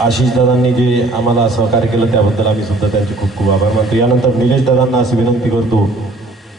आशिष दादांनी जे आम्हाला सहकार्य केलं त्याबद्दल आम्ही सुद्धा त्यांचे खूप खूप आभार मानतो. यानंतर निलेश दादांना अशी विनंती करतो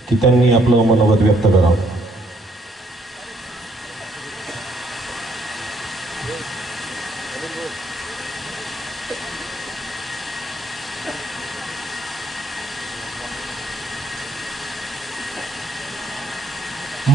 की त्यांनी आपलं मनोगत व्यक्त करावं.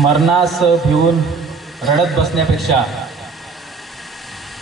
मरणास भिवून रडत बसण्यापेक्षा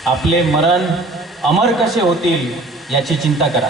आपले मरण अमर कसे होतील याची चिंता करा.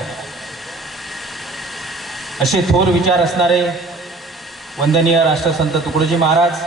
असे थोर विचार असणारे वंदनीय राष्ट्रसंत तुकडोजी महाराज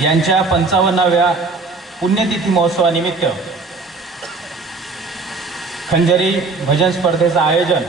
यांच्या पंचावन्नाव्या पुण्यतिथी महोत्सवानिमित्त खंजरी भजन स्पर्धेचं आयोजन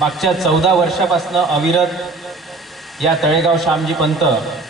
मागच्या चौदा वर्षापासून अविरत या तळेगाव श्यामजी पंत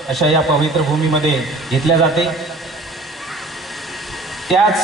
अशा या पवित्र भूमीमध्ये घेतल्या जाते. त्याच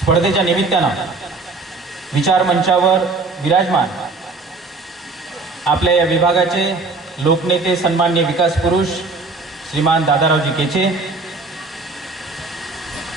स्पर्धेच्या निमित्तानं विचार मंचावर विराजमान आपल्या या विभागाचे लोकनेते सन्मान्य विकास पुरुष श्रीमान दादारावजी केचे.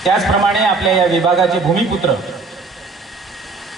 त्याचप्रमाणे आपल्या या विभागाचे भूमिपुत्र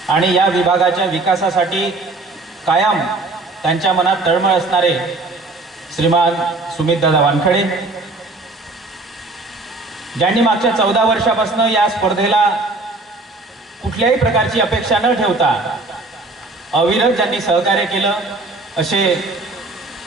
आणि या विभागाच्या विकासासाठी कायम त्यांच्या मनात तळमळ असणारे श्रीमान सुमितदादा वानखडे. ज्यांनी मागच्या चौदा वर्षापासून या स्पर्धेला कुठल्याही प्रकारची अपेक्षा न ठेवता अविरत ज्यांनी सहकार्य केलं असे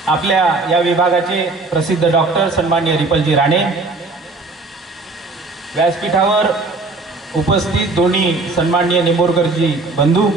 आपल्या या विभागाचे प्रसिद्ध डॉक्टर सन्मान्य रिपलजी राणे. व्यासपीठावर उपस्थित दोन्ही सन्माननीय निंबोरकरजी बंधू.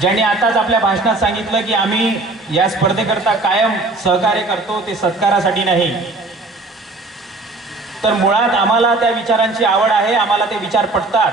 ज्यांनी आताच आपल्या भाषणात सांगितलं की आम्ही या स्पर्धेकरता कायम सहकार्य करतो ते सत्कारासाठी नाही. तर मुळात आम्हाला त्या विचारांची आवड आहे आम्हाला ते विचार पटतात.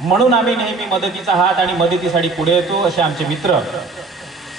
म्हणून आम्ही नेहमी मदतीचा हात आणि मदतीसाठी पुढे येतो असे आमचे मित्र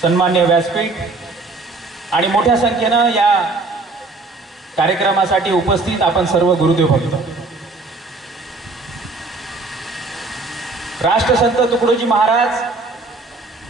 सन्मान्य व्यासपीठ आणि मोठ्या संख्येनं या कार्यक्रमासाठी उपस्थित आपण सर्व गुरुदेव भक्त. राष्ट्रसंत तुकडोजी महाराज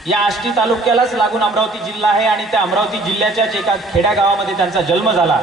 या आष्टी तालुक्यालाच लागून अमरावती जिल्हा आहे आणि त्या अमरावती जिल्ह्याच्याच एका खेड्या गावामध्ये त्यांचा जन्म झाला.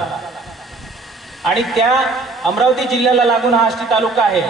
आणि त्या अमरावती जिल्ह्याला लागून हा आष्टी तालुका आहे.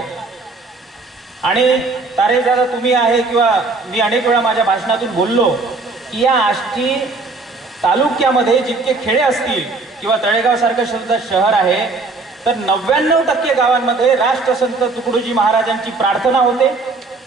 आणि तारे दादा तुम्ही आहे किंवा मी अनेक वेळा माझ्या भाषणातून बोललो की या आष्टी तालुक्यामध्ये जितके खेडे असतील किंवा तळेगाव सारखं सुद्धा शहर आहे तर नव्याण्णव टक्के गावांमध्ये राष्ट्रसंत तुकडोजी महाराजांची प्रार्थना होते.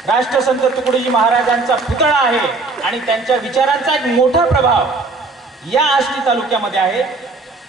राष्ट्रसंत तुकडोजी महाराजांचा पुतळा आहे. आणि त्यांच्या विचारांचा एक मोठा प्रभाव या आष्टी तालुक्यामध्ये आहे.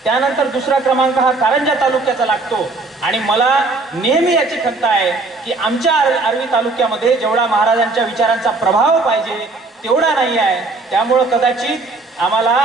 त्यानंतर दुसरा क्रमांक हा कारंजा तालुक्याचा लागतो. आणि मला नेहमी याची खंत आहे की आमच्या आर्वी तालुक्यामध्ये जेवढा महाराजांच्या विचारांचा प्रभाव पाहिजे तेवढा नाही आहे. त्यामुळं कदाचित आम्हाला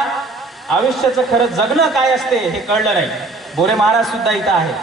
आयुष्याचं खरं जगणं काय असते हे कळलं नाही. बोरे महाराज सुद्धा इथं आहे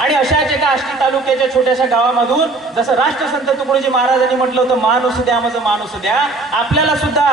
आणि अशाच एका आष्टी तालुक्याच्या छोट्याशा गावामधून जसं राष्ट्रसंत तुकडोजी महाराजांनी म्हटलं होतं माणूस द्या माझं माणूस द्या. आपल्याला सुद्धा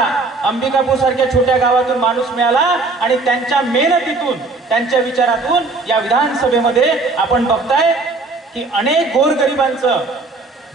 अंबिकापूर सारख्या छोट्या गावातून माणूस मिळाला आणि त्यांच्या मेहनतीतून त्यांच्या विचारातून या विधानसभेमध्ये आपण बघताय की अनेक गोरगरिबांचं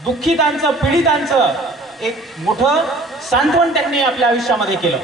दुःखितांचं पीडितांचं एक मोठं सांत्वन त्यांनी आपल्या आयुष्यामध्ये केलं.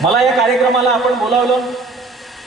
मला या कार्यक्रमाला आपण बोलावलं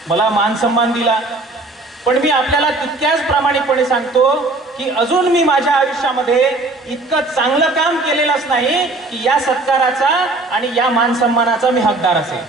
मला मान सन्मान दिला पण मी आपल्याला तितक्याच प्रामाणिकपणे सांगतो की अजून मी माझ्या आयुष्यामध्ये इतकं चांगलं काम केलेलंच नाही की या सत्काराचा आणि या मानसन्मानाचा मी हकदार असेल.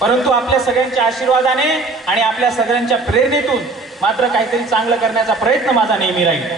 परंतु आपल्या सगळ्यांच्या आशीर्वादाने आणि आपल्या सगळ्यांच्या प्रेरणेतून मात्र काहीतरी चांगलं करण्याचा प्रयत्न माझा नेहमी राहील.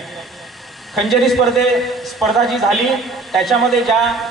खंजरी स्पर्धे स्पर्धा जी झाली त्याच्यामध्ये ज्या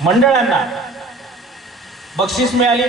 मंडळांना बक्षीस मिळाली.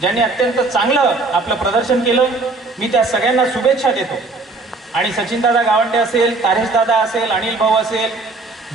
ज्यांनी अत्यंत चांगलं आपलं प्रदर्शन केलं मी त्या सगळ्यांना शुभेच्छा देतो. आणि सचिनदादा गावंडे असेल तारेशदादा असेल अनिल भाऊ असेल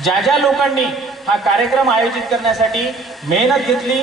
ज्या ज्या लोकांनी हा कार्यक्रम आयोजित करण्यासाठी मेहनत घेतली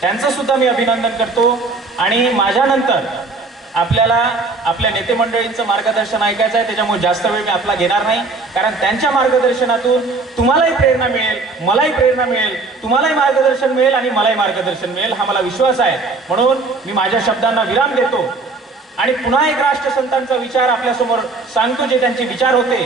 त्यांचं सुद्धा मी अभिनंदन करतो. आणि माझ्यानंतर आपल्याला आपल्या नेते मंडळींचं मार्गदर्शन ऐकायचं आहे त्याच्यामुळे जास्त वेळ मी आपला घेणार नाही. कारण त्यांच्या मार्गदर्शनातून तुम्हालाही प्रेरणा मिळेल मलाही प्रेरणा मिळेल तुम्हालाही मार्गदर्शन मिळेल आणि मलाही मार्गदर्शन मिळेल हा मला विश्वास आहे. म्हणून मी माझ्या शब्दांना विराम देतो. आणि पुन्हा एक राष्ट्रसंतांचा विचार आपल्यासमोर सांगतो जे त्यांचे विचार होते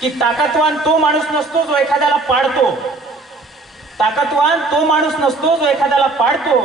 की ताकदवान तो माणूस नसतो जो एखाद्याला पाडतो. ताकदवान तो माणूस नसतो जो एखाद्याला पाडतो.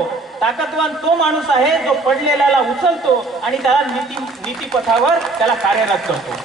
ताकदवान तो माणूस आहे जो पडलेल्याला उचलतो आणि त्याला नीती नीतीपथावर त्याला कार्यरत करतो.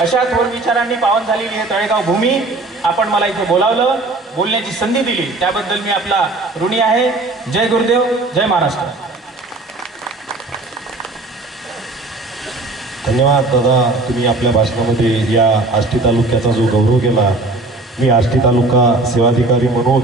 अशा थोर विचारांनी पावन झालेली हे तळेगाव भूमी. आपण मला इथे बोलावलं बोलण्याची संधी दिली. त्याबद्दल मी आपला ऋणी आहे. जय गुरुदेव जय महाराष्ट्र. धन्यवाद दादा. तुम्ही आपल्या भाषणामध्ये या आष्टी तालुक्याचा जो गौरव केला मी आष्टी तालुका सेवाधिकारी म्हणून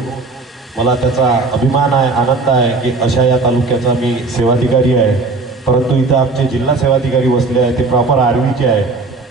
मला त्याचा अभिमान आहे आनंद आहे की अशा या तालुक्याचा मी सेवाधिकारी आहे. परंतु इथं आमचे जिल्हा सेवाधिकारी बसले आहे ते प्रॉपर आर्मीचे आहे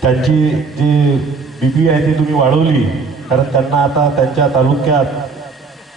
त्यांची जी बी पी आहे ती तुम्ही वाढवली. कारण त्यांना आता त्यांच्या तालुक्यात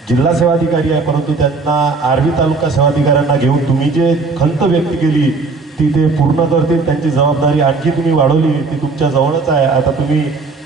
जिल्हा सेवाधिकारी आहे परंतु त्यांना आर्वी तालुका सेवाधिकाऱ्यांना घेऊन तुम्ही जे खंत व्यक्त केली ती ते पूर्ण करतील. त्यांची जबाबदारी आणखी तुम्ही वाढवली ती तुमच्या जवळच आहे. आता तुम्ही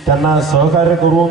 त्यांना सहकार्य करून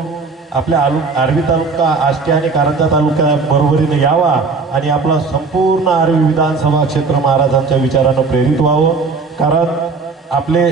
आपल्या आलु आर्वी तालुका आष्टी आणि कारंजा तालुक्या बरोबरीने यावा आणि आपला संपूर्ण आर्वी विधानसभा क्षेत्र महाराजांच्या विचारानं प्रेरित व्हावं. कारण आपले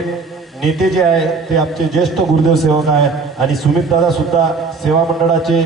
नेते जे आहे ते आमचे ज्येष्ठ गुरुदेव सेवक आहे आणि सुमित सुद्धा सेवा मंडळाचे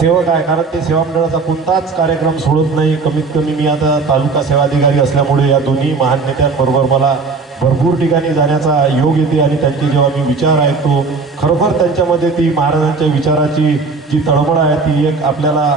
सेवक आहे. कारण ते सेवा मंडळाचा कोणताच कार्यक्रम सोडत नाही. कमीत कमी मी आता तालुका सेवाधिकारी असल्यामुळे या दोन्ही महान नेत्यांबरोबर मला भरपूर ठिकाणी जाण्याचा योग येते आणि त्यांचे जेव्हा मी विचार ऐकतो खरोखर त्यांच्यामध्ये ती महाराजांच्या विचाराची जी तळमळ आहे ती एक आपल्याला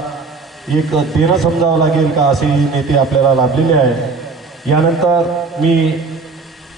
एक देणं समजावं लागेल का असे नेते आपल्याला लाभलेले आहेत. यानंतर मी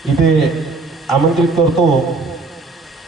इथे आमंत्रित करतो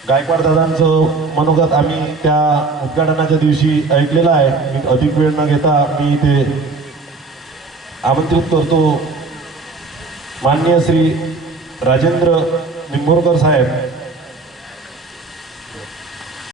गायकवाड दादांचं मनोगत आम्ही त्या उद्घाटनाच्या दिवशी ऐकलेलं आहे. मी अधिक वेळ न घेता मी इथे आमंत्रित करतो. माननीय श्री राजेंद्र निंबोरकर साहेब.